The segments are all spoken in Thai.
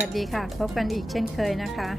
วัสดีค่ะ พบกันอีกเช่นเคยนะคะ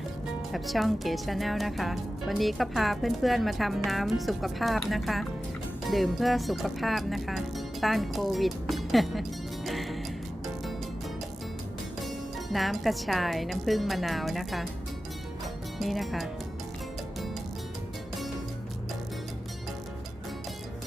กับช่องเก๋ชาแนลนะคะ วันนี้ก็พาเพื่อนๆมาทำน้ำสุขภาพนะคะ ดื่มเพื่อสุขภาพนะคะ ต้านโควิด น้ำกระชายน้ำผึ้งมะนาวนะคะ นี่นะคะ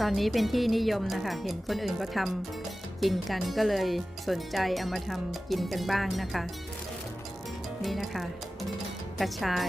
ตอนนี้เป็นที่นิยมนะคะ เห็นคนอื่นก็ทำกินกันก็เลยสนใจเอามาทำกินกันบ้างนะคะ นี่นะคะ กระชาย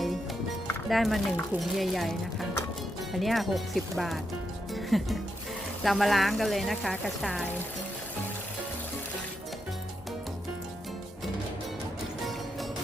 ได้มาหนึ่งถุงใหญ่ ๆ นะคะ อันนี้หกสิบบาท เรามาล้างกันเลยนะคะ กระชาย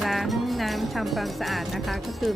ล้างน้ำทำความสะอาดนะคะ ก็คือ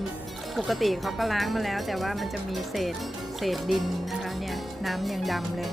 ปกติเขาก็ล้างมาแล้ว แต่ว่ามันจะมีเศษเศษดินนะคะเนี่ยน้ำยังดำเลย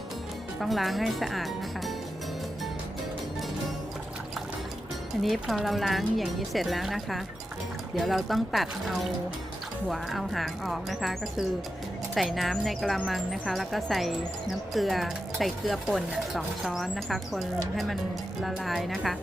ต้องล้างให้สะอาดนะคะ อันนี้พอเราล้างอย่างนี้เสร็จแล้วนะคะ เดี๋ยวเราต้องตัดเอาหัวเอาหางออกนะคะ ก็คือใส่น้ำในกระมังนะคะ แล้วก็ใส่น้ำเกลือใส่เกลือป่นอะสองช้อนนะคะ คนให้มันละลายนะคะ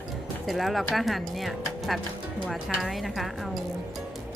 เสร็จแล้วเราก็หั่นเนี่ยตัดหัวท้ายนะคะ เอา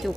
จุก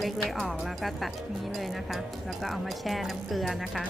เล็กๆออกแล้วก็ตัดนี้เลยนะคะ แล้วก็เอามาแช่น้ำเกลือนะคะ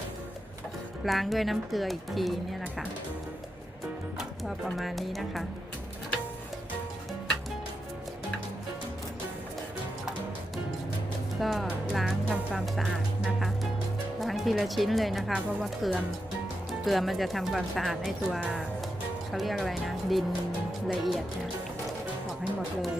ล้างด้วยน้ำเกลืออีกทีเนี่ยนะคะก็ประมาณนี้นะคะ ก็ล้างทำความสะอาดนะคะ ล้างทีละชิ้นเลยนะคะ เพราะว่าเกลือเกลือมันจะทำความสะอาดในตัวเขาเรียกอะไรนะ ดินละเอียดนะออกให้หมดเลย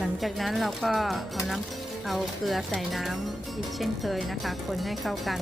หลังจากนั้นเราก็เอาน้ำเอาเกลือใส่น้ำอีกเช่นเคยนะคะ คนให้เข้ากัน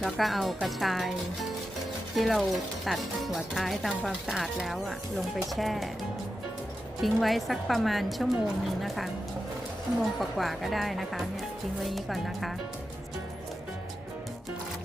แล้วก็เอากระชายที่เราตัดหัวท้ายทำความสะอาดแล้วอะลงไปแช่ ทิ้งไว้สักประมาณชั่วโมงหนึ่งนะคะ ชั่วโมงกว่าๆก็ได้นะคะเนี่ยทิ้งไว้นี้ก่อนนะคะ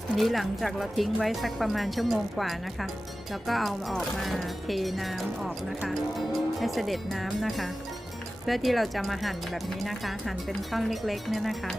อันนี้หลังจากเราทิ้งไว้สักประมาณชั่วโมงกว่านะคะ แล้วก็เอาออกมาเทน้ำออกนะคะ ให้เสด็จน้ำนะคะ พื่อที่เราจะมาหั่นแบบนี้นะคะ หั่นเป็นท่อนเล็กๆเนี่ยนะคะ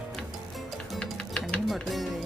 หั่นให้หมดเลย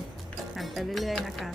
หั่นไปเรื่อย ๆ นะคะ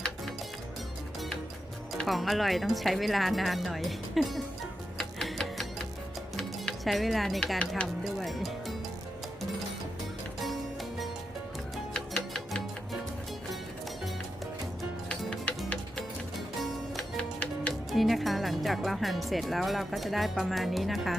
ของอร่อยต้องใช้เวลานานหน่อย ใช้เวลาในการทำด้วยนี่นะคะหลังจากเราหั่นเสร็จแล้วเราก็จะได้ประมาณนี้นะคะ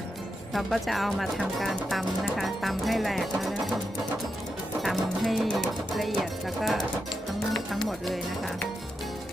เราก็จะเอามาทำการตำนะคะตำให้แหลกแล้วนะคะตำให้ละเอียดแล้วก็ทั้งทั้งหมดเลยนะคะ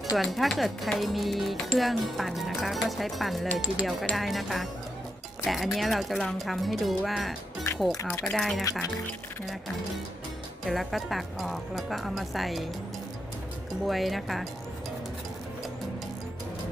ส่วนถ้าเกิดใครมีเครื่องปั่นนะคะ ก็ใช้ปั่นเลยทีเดียวก็ได้นะคะ แต่อันนี้เราจะลองทำให้ดูว่าโขกเอาก็ได้นะคะนี่นะคะเสร็จแล้วก็ตักออกแล้วก็เอามาใส่กระบวยนะคะ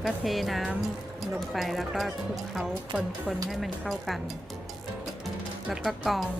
ก็เทน้ำลงไปแล้วก็คลุกเขาคนๆให้มันเข้ากัน แล้วก็กอง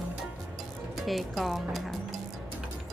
เทกองนะคะ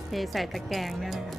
เทใส่ตะแกรงเนี่ยนะคะ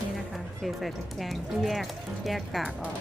นี่นะคะเทใส่ตะแกรงเพื่อแยกแยกกากออก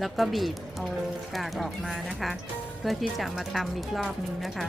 แล้วก็บีบเอากากออกมานะคะ เพื่อที่จะมาตำอีกรอบนึงนะคะ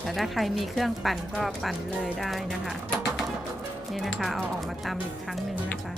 แต่ถ้าใครมีเครื่องปั่นก็ปั่นเลยได้นะคะ นี่นะคะเอาออกมาตำอีกครั้งหนึ่งนะคะ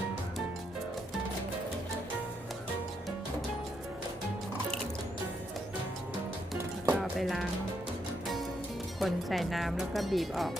ล้าง คนใส่น้ำแล้วก็บีบออก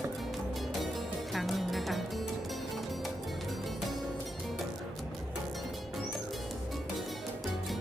อีกครั้งหนึ่งนะคะ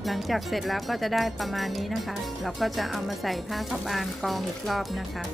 หลังจากเสร็จแล้วก็จะได้ประมาณนี้นะคะ เราก็จะเอามาใส่ผ้าขาวบางกองอีกรอบนะคะ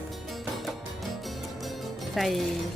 ใส่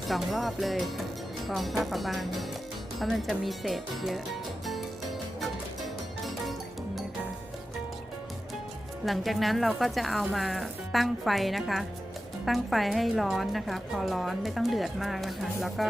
สองรอบเลยกองผ้าขาวบางเพราะมันจะมีเศษเยอะ หลังจากนั้นเราก็จะเอามาตั้งไฟนะคะ ตั้งไฟให้ร้อนนะคะ พอร้อนไม่ต้องเดือดมากนะคะ แล้วก็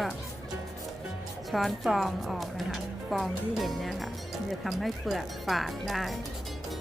ช้อนฟองออกนะคะ ฟองที่เห็นเนี่ยค่ะ จะทำให้เปลือกฝาดได้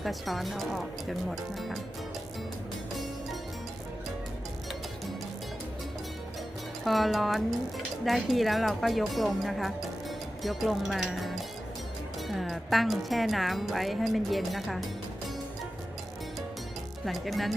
ก็ช้อนเอาออกจนหมดนะคะพอร้อนได้ที่แล้วเราก็ยกลงนะคะ ยกลงมาตั้งแช่น้ำไว้ให้มันเย็นนะคะ หลังจากนั้น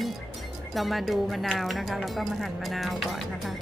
เรามาดูมะนาวนะคะ เราก็มาหั่นมะนาวก่อนนะคะ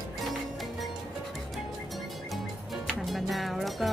หั่นมะนาวแล้วก็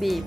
บีบ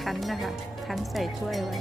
คั้นนะคะ คั้นใส่ถ้วยไว้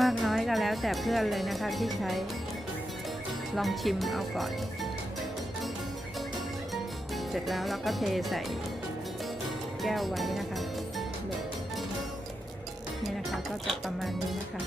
มากน้อยก็แล้วแต่เพื่อนเลยนะคะที่ใช้ ลองชิมเอาก่อน เสร็จแล้วเราก็เทใส่แก้วไว้นะคะเลยนี่นะคะ ก็จะประมาณนี้นะคะ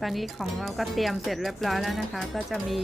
ตอนนี้ของเราก็เตรียมเสร็จเรียบร้อยแล้วนะคะ ก็จะมี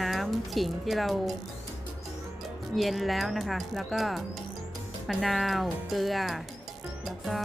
น้ำขิงที่เราเย็นแล้วนะคะ แล้วก็มะนาวเกลือ แล้วก็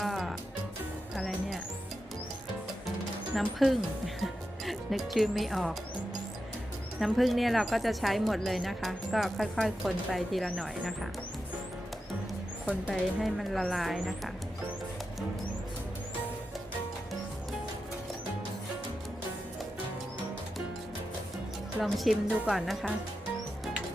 อะไรเนี่ย น้ำผึ้งนึกชื่อไม่ออก น้ำผึ้งเนี่ยเราก็จะใช้หมดเลยนะคะ ก็ค่อยๆ คนไปทีละหน่อยนะคะ คนไปให้มันละลายนะคะ ลองชิมดูก่อนนะคะ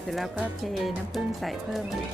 เสร็จแล้วก็เทน้ำผึ้งใส่เพิ่มอีก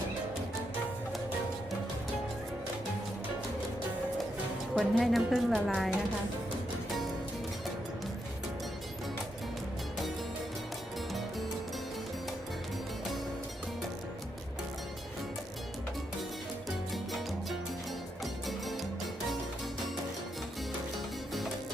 คนให้น้ำผึ้งละลายนะคะ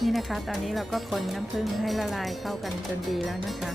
นี่นะคะ ตอนนี้เราก็คนน้ำผึ้งให้ละลายเข้ากันจนดีแล้วนะคะ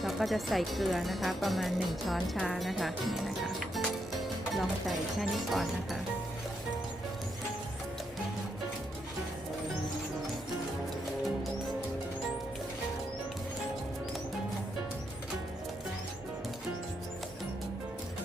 เราก็จะใส่เกลือนะคะ ประมาณ 1 ช้อนชานะคะนี่นะคะ ลองใส่แค่นี้ก่อนนะคะ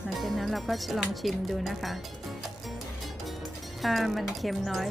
หลังจากนั้นเราก็ลองชิมดูนะคะ ถ้ามันเค็มน้อย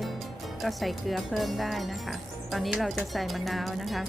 ก็ใส่เกลือเพิ่มได้นะคะ ตอนนี้เราจะใส่มะนาวนะคะ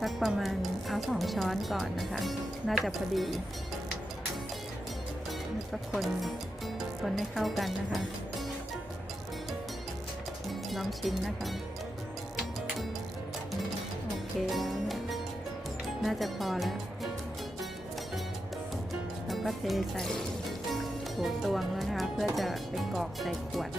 สักประมาณเอาสองช้อนก่อนนะคะ น่าจะพอดีแล้วก็คนคนให้เข้ากันนะคะ ลองชิมนะคะ โอเคแล้วเนี่ย น่าจะพอแล้วแล้วก็เทใส่โถตวงแล้วนะคะ เพื่อจะไปกรอกใส่ขวด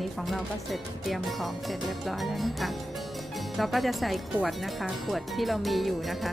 นี้ของเราก็เสร็จเตรียมของเสร็จเรียบร้อยแล้วนะคะ เราก็จะใส่ขวดนะคะ ขวดที่เรามีอยู่นะคะ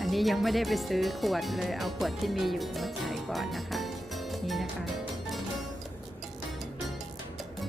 อันนี้ยังไม่ได้ไปซื้อขวดเลยเอาขวดที่มีอยู่มาใช้ก่อนนะคะ นี่นะคะ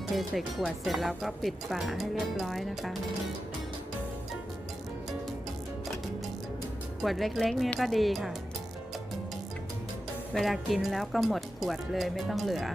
เทใส่ขวดเสร็จแล้วก็ปิดฝาให้เรียบร้อยนะคะขวดเล็กๆนี่ก็ดีค่ะ เวลากินแล้วก็หมดขวดเลยไม่ต้องเหลือ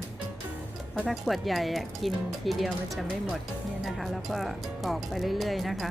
ราะถ้าขวดใหญ่อะกินทีเดียวมันจะไม่หมดเนี่ยนะคะ แล้วก็กรอกไปเรื่อย ๆ นะคะ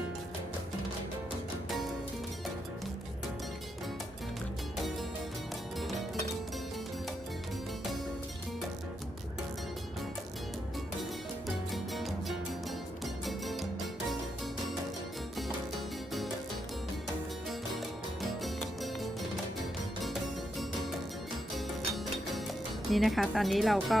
นี่นะคะ ตอนนี้เราก็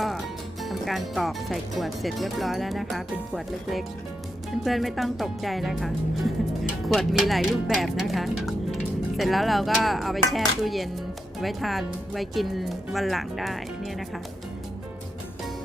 ทำการกรอกใส่ขวดเสร็จเรียบร้อยแล้วนะคะ เป็นขวดเล็กๆ เพื่อนๆไม่ต้องตกใจนะคะ ขวดมีหลายรูปแบบนะคะ เสร็จแล้วเราก็เอาไปแช่ตู้เย็นไว้ทานไว้กินวันหลังได้เนี่ยนะคะ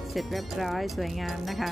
เสร็จเรียบร้อยสวยงามนะคะ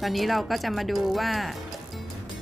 ตอนนี้เราก็จะมาดูว่า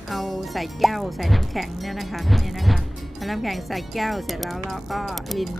เอาใส่แก้วใส่น้ำแข็งเนี่ยนะคะเนี่ยนะคะน้ำแข็งใส่แก้วเสร็จแล้วเราก็ริน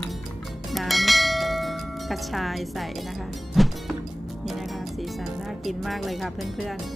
น้ำ กระชายใส่นะคะ นี่นะคะ สีสันน่ากินมากเลยค่ะเพื่อนๆ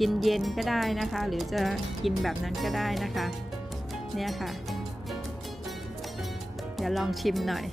กินเย็นก็ได้นะคะ หรือจะกินแบบนั้นก็ได้นะคะ เนี่ยค่ะ เดี๋ยวลองชิมหน่อย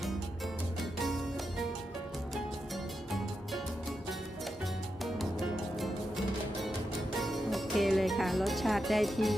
โอเคเลยค่ะ รสชาติได้ที่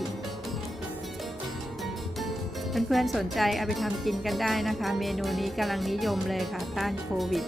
เพื่อนๆสนใจเอาไปทำกินกันได้นะคะ เมนูนี้กำลังนิยมเลยค่ะ ต้านโควิด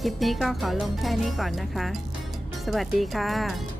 คลิปนี้ก็ขอลงแค่นี้ก่อนนะคะ สวัสดีค่ะ